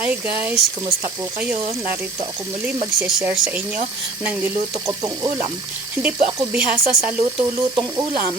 Hi guys, kumusta po kayo? Narito ako muli mag-share sa inyo ng niluto ko pong ulam. Hindi po ako bihasa sa luto-lutong ulam.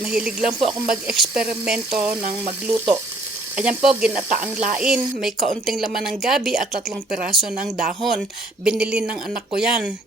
Mahilig lang po ako mag-eksperimento ng magluto. Ayan po, ginataang lain. May kaunting laman ng gabi at tatlong piraso ng dahon. Binili ng anak ko yan.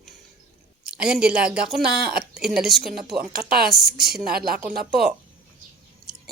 Ayan, dilaga ko na at inalis ko na po ang katas. Sinala ko na po.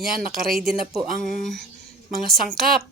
Ayan, nakaready na po ang mga sangkap.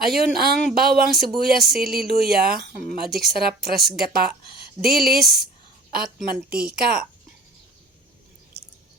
Ayun ang bawang, sibuyas, sili, luya, magic sarap, fresh gata, dilis, at mantika.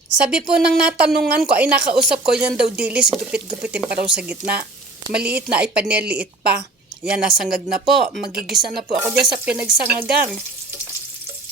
Sabi po ng natanungan ko ay nakausap ko yan daw dilis, gupit-gupitin pa raw sa gitna. Maliit na ay paniliit pa. Yan, nasangag na po. Magigisa na po ako dyan sa pinagsangagan.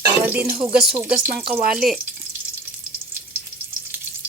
Para din hugas-hugas ng kawali.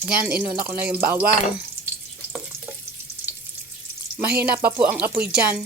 Yan, inuna ko na yung bawang. Mahina pa po ang apoy dyan.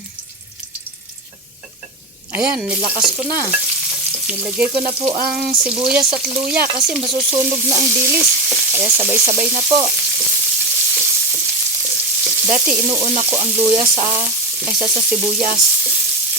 Ayan, nilakas ko na. Nilagay ko na po ang sibuyas at luya kasi masusunog na ang dilis. Kaya sabay-sabay na po. Dati inuuna ko ang luya sa kaysa sa sibuyas.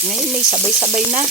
Ngayon may sabay-sabay na.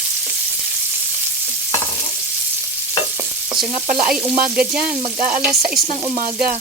Siya nga pala ay umaga dyan. Mag-aalas 6 ng umaga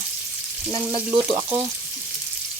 nang nagluto ako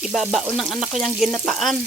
ibabaon ng anak ko yung ginataan.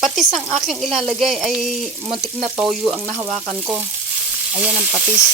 Patis ang aking ilalagay ay muntik na toyo ang nahawakan ko. Ayan ang patis.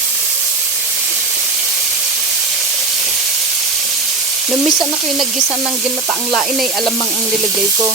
Numisa na ko yung naggisa ng ginataang lain ay alamang ang nilagay ko.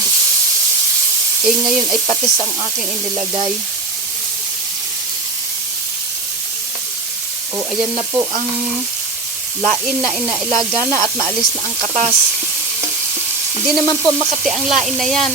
Eh ngayon ay patis ang aking inilagay. O ayan na po ang lain na inailaga na at naalis na ang katas. Hindi naman po makati ang lain na yan.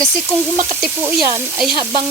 Kasi kung makati po yan, ay habang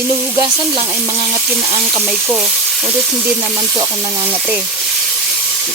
hinuhugasan lang ay mangangati na ang kamay ko. Ngunit hindi naman po ako nangangati.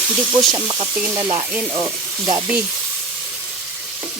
Hindi po siya makati na lain o gabi.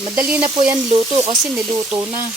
Madali na po yan luto kasi niluto na.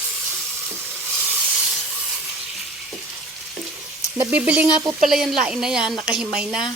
Nabibili nga po pala yung lain na yan, nakahimay na.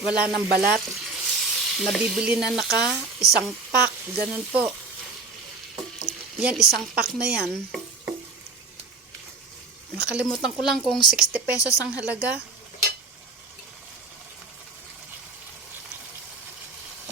Wala nang balat nabibili na naka isang pack. Ganun po. Yan, isang pack na yan. Nakalimutan ko lang kung 60 pesos ang halaga.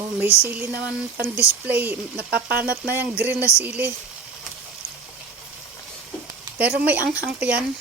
Oh, may sili naman pan display. Napapanat na yung green na sili. Pero may anghang pa yan.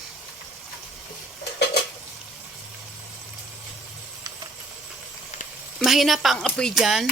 Mahina pa ang apoy dyan.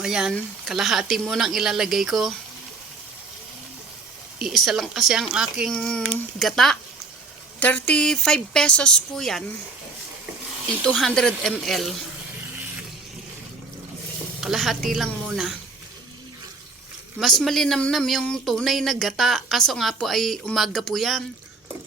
O yan, kalahati mo nang ilalagay ko. Iisa lang kasi ang aking gata. 35 pesos po yan. In 200 ml. Kalahati lang muna. Mas malinamnam yung tunay na gata. Kaso nga po ay umaga po yan.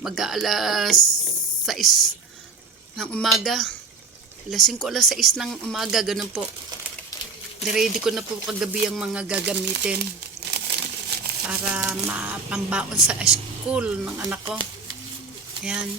Mag-aalas 6 ng umaga. Alas 5, alas 6 ng umaga, ganun po. Niready ko na po kagabi ang mga gagamitin para mapambaon sa school ng anak ko. Ayan,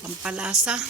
pampalasa.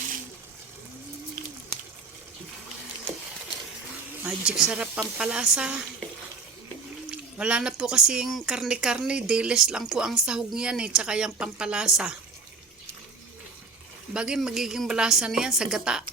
Magic sarap pampalasa. Wala na po kasing karne-karne, dilis lang po ang sahog niyan eh, tsaka yung pampalasa. Bagay magiging balasa na yan sa gata.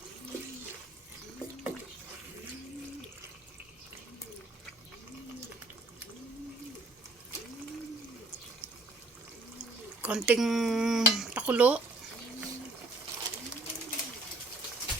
Konting pakulo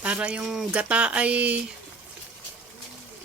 para yung gata ay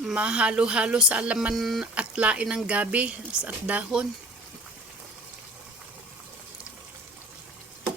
mahalo-halo sa alaman at lain ng gabi at dahon.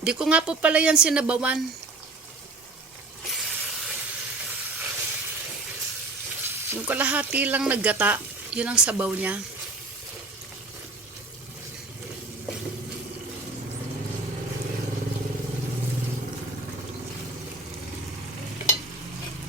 Di ko nga po pala yan sinabawan. Yung kalahati lang naggata, yun ang sabaw niya.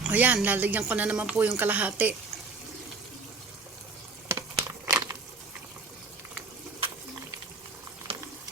O yan, lalagyan ko na naman po yung kalahati.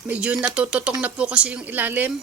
Medyo natututong na po kasi yung ilalim.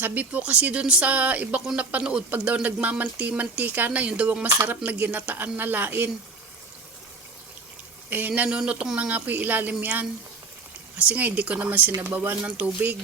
Sabi po kasi dun sa iba kong napanood, pag daw nagmamanti-mantika na, yun daw ang masarap na ginataan na lain. Eh, nanunutong na nga po ilalim yan. Kasi nga, hindi ko naman sinabawan ng tubig.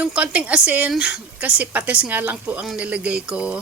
Yung konting asin, kasi patis nga lang po ang nilagay ko.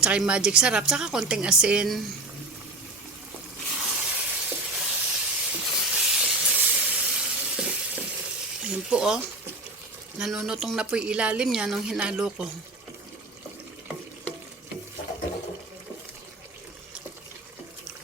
Tsaka magic sarap, tsaka konting asin. Ayun po oh. Nanunutong na po ilalim niya nung hinalo ko.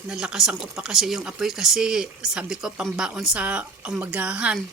Nalakasan ko pa kasi yung apoy kasi sabi ko pambaon sa umagahan.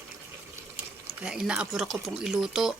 Kaya inaapura ko pong iluto.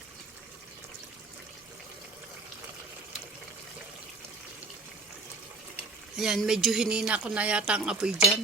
Ayan, medyo hinina ko na yata ang apoy dyan.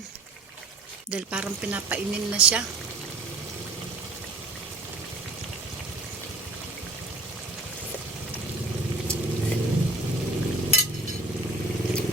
Dahil parang pinapainin na siya.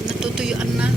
Natutuyuan na.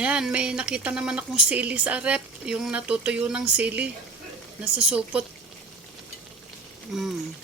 Ayan, may nakita naman akong sili sa rep. Yung natutuyo ng sili. Nasa supot. Hmm.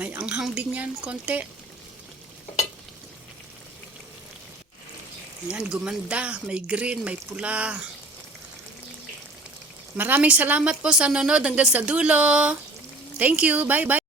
May anghang din yan, konti. Ayan, gumanda. May green, may pula. Maraming salamat po sa nanonood hanggang sa dulo. Thank you. Bye-bye.